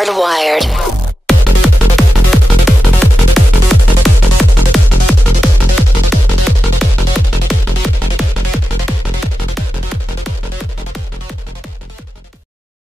Hardwired.